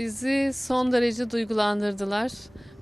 Bizi son derece duygulandırdılar.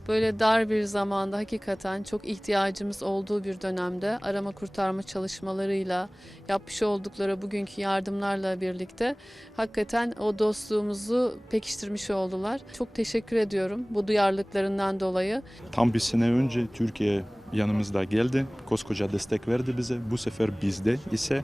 Böyle dar bir zamanda hakikaten çok ihtiyacımız olduğu bir dönemde arama kurtarma çalışmalarıyla yapmış oldukları bugünkü yardımlarla birlikte hakikaten o dostluğumuzu pekiştirmiş oldular. Çok teşekkür ediyorum bu duyarlılıklarından dolayı. Tam bir sene önce Türkiye yanımızda geldi. Koskoca destek verdi bize. Bu sefer bizde ise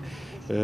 e,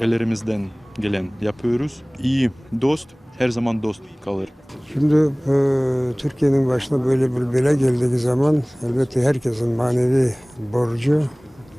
ellerimizden gelen yapıyoruz. İyi dost her zaman dost kalır. Şimdi e, Türkiye'nin başına böyle bir bela geldiği zaman elbette herkesin manevi borcu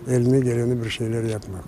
eline geleni bir şeyler yapmak.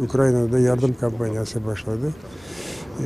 Ukrayna'da yardım kampanyası başladı.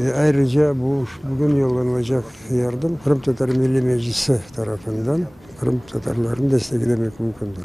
E, ayrıca bu bugün yollanılacak yardım Kırım Tatar Milli Meclisi tarafından Kırım Tatarlarını desteklemek mümkündür.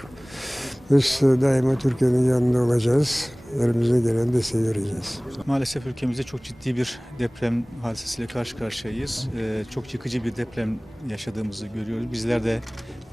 Biz daima Türkiye'nin yanında olacağız. Elimize gelen desteği vereceğiz. Maalesef ülkemizde çok ciddi bir deprem hadisesiyle karşı karşıyayız. Ee, çok yıkıcı bir deprem yaşadığımızı görüyoruz. Bizler de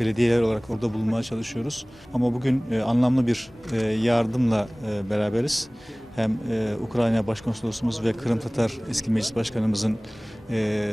belediyeler olarak orada bulunmaya çalışıyoruz. Ama bugün e, anlamlı bir e, yardımla e, beraberiz. Hem e, Ukrayna Başkonsolosumuz ve Kırım Tatar eski meclis başkanımızın e,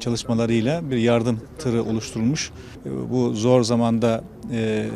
çalışmalarıyla bir yardım tırı oluşturulmuş. E, Bu zor zamanda e,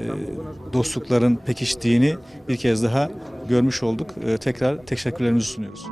dostlukların pekiştiğini bir kez daha görmüş olduk. E, Tekrar teşekkürlerimizi sunuyoruz.